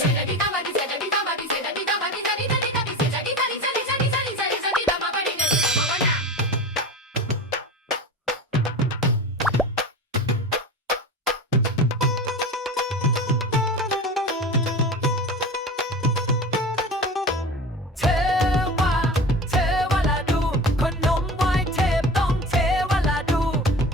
เท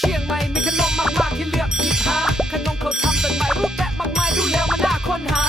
เชียงใหม่มีขนมมากมากๆที่เลือกหยิบหาขนมเขาทำตั้งหลายรูปแบบมากมายดูแล้วมันน่าค้นหา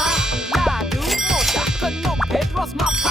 น่าดูโมจากขนมเพชรรสมะพร้าว